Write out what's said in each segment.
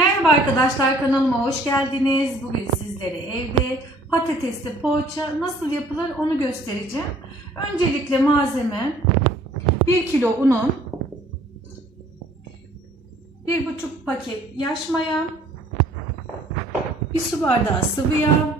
Merhaba arkadaşlar kanalıma hoş geldiniz. Bugün sizlere evde patatesli poğaça nasıl yapılır onu göstereceğim. Öncelikle malzeme 1 kilo unum, 1,5 paket yaş maya, 1 su bardağı sıvı yağ,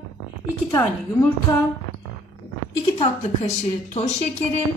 2 tane yumurta, 2 tatlı kaşığı toz şekerim,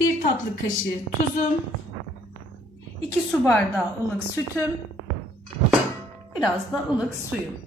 1 tatlı kaşığı tuzum, 2 su bardağı ılık sütüm, biraz da ılık suyum.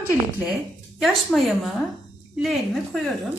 Öncelikle yaş mayamı leğenime koyuyorum.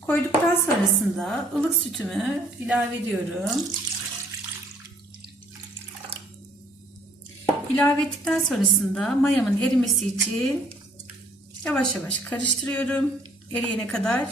Koyduktan sonrasında ılık sütümü ilave ediyorum. İlave ettikten sonrasında mayamın erimesi için yavaş yavaş karıştırıyorum. Eriyene kadar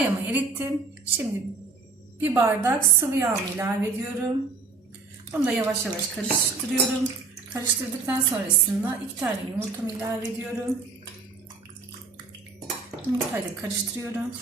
Mayamı erittim. Şimdi bir bardak sıvı yağımı ilave ediyorum. Bunu da yavaş yavaş karıştırıyorum. Karıştırdıktan sonrasında iki tane yumurtamı ilave ediyorum. Yumurtayla karıştırıyorum.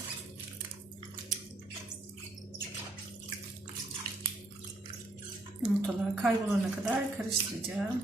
Yumurtalar kaybolana kadar karıştıracağım.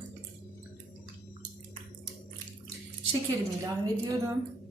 Şekerimi ilave ediyorum.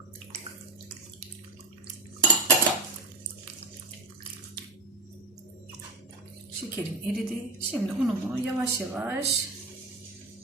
Şekerim eridi. Şimdi unumu yavaş yavaş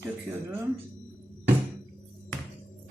döküyorum.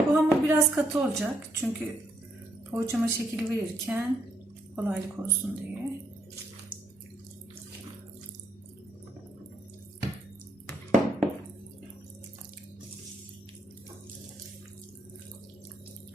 Bu hamur biraz katı olacak. Çünkü poğaçama şekil verirken kolaylık olsun diye.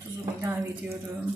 Tuzumu ilave ediyorum.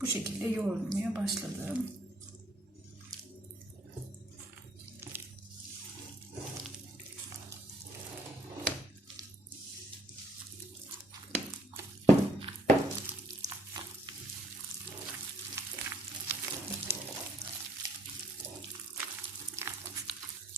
Bu şekilde yoğurmaya başladım.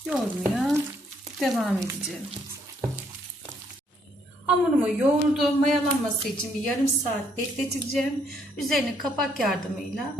Yoğurmaya devam edeceğim. Hamurumu yoğurdum. Mayalanması için bir yarım saat bekleteceğim. Üzerini kapak yardımıyla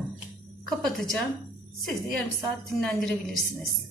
kapatacağım. Siz de yarım saat dinlendirebilirsiniz.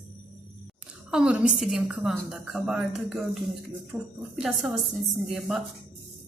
Hamurum istediğim kıvamda kabardı. Gördüğünüz gibi puf puf. Biraz hava sinsin diye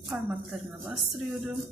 parmaklarına bastırıyorum.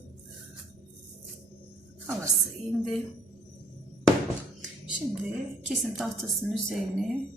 Havası indi. Şimdi kesim tahtasının üzerine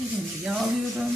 elimi yağlıyorum.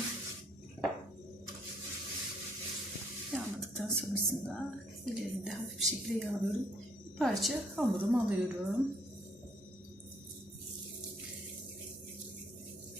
Sonrasında ellerinde hafif bir şekilde yağlıyorum. Bir parça hamurumu alıyorum.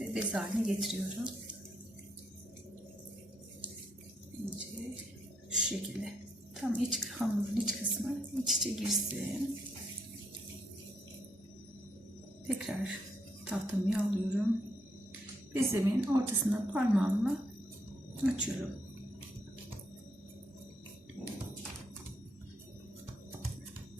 Ve bez haline getiriyorum. İyice şu şekilde. Tam iç hamurun iç kısmı iç içe girsin. Tekrar tahtamı yağlıyorum. Bezemin ortasına parmağımla açıyorum.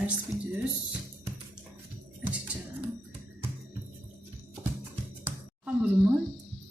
Ters bir düz açacağım. Hamurumu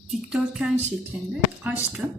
dikdörtgen şeklinde açtım.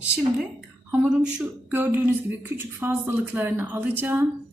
Şimdi hamurum şu gördüğünüz gibi küçük fazlalıklarını alacağım.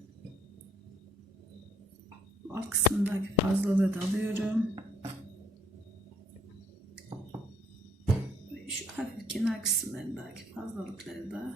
Alt kısmındaki fazlalığı da alıyorum. Şu hafif kenar kısımlarındaki fazlalıkları da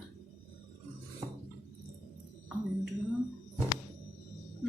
alıyorum.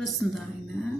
Burasını da aynı.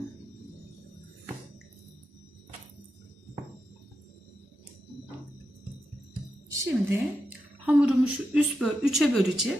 Şimdi hamurumu şu üst böl üçe böleceğim.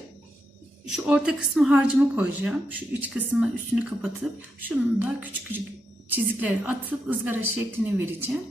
Şu orta kısmı harcımı koyacağım. Şu iç kısmı üstünü kapatıp şunun da küçük küçük çizikleri atıp ızgara şeklini vereceğim.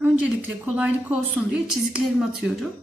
Öncelikle kolaylık olsun diye çiziklerimi atıyorum.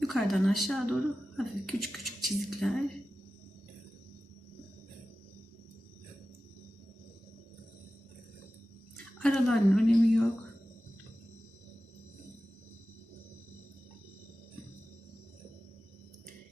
Yukarıdan aşağı doğru hafif küçük küçük çizikler. Aralarının önemi yok.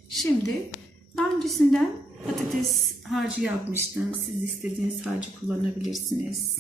Şimdi daha öncesinden patates harcı yapmıştım. Siz istediğiniz harcı kullanabilirsiniz.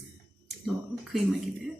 Doğal kıyma gibi.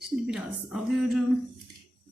Şimdi biraz alıyorum.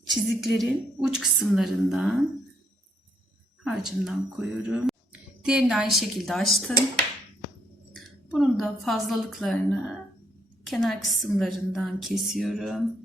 Çiziklerin uç kısımlarından harcımdan koyuyorum. Diğerini aynı şekilde açtım. Bunun da fazlalıklarını kenar kısımlarından kesiyorum.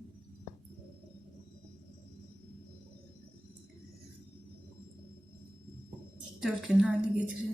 Dikdörtgen haline getir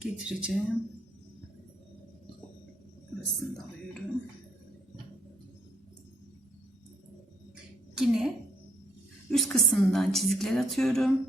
getireceğim. Burasını da alıyorum. Yine üst kısmından çizikler atıyorum.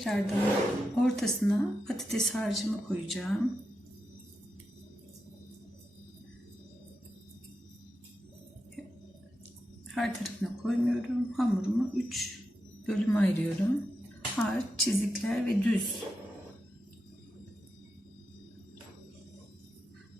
Tekrardan ortasına patates harcımı koyacağım. Her tarafına koymuyorum. Hamurumu 3 bölüme ayırıyorum. Harç, çizikler ve düz.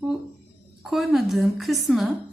Bu koymadığım kısmı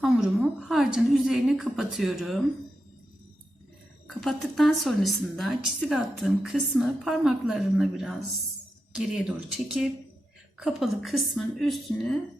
hamurumu harcın üzerine kapatıyorum. Kapattıktan sonrasında çizik attığım kısmı parmaklarımla biraz geriye doğru çekip kapalı kısmın üstüne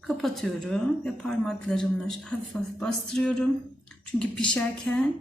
kapatıyorum ve parmaklarımla hafif hafif bastırıyorum. Çünkü pişerken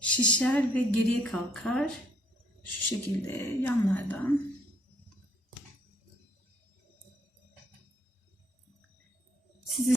şişer ve geriye kalkar. Şu şekilde yanlardan sizi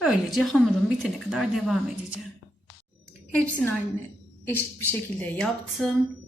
böylece hamurum bitene kadar devam edeceğim. Hepsini aynı eşit bir şekilde yaptım.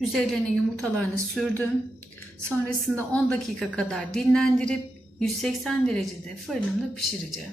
Üzerlerine yumurtalarını sürdüm. Sonrasında 10 dakika kadar dinlendirip 180 derecede fırınımda pişireceğim.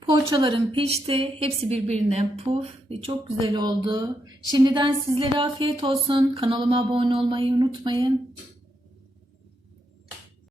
Poğaçalarım pişti. Hepsi birbirinden puf ve çok güzel oldu. Şimdiden sizlere afiyet olsun. Kanalıma abone olmayı unutmayın.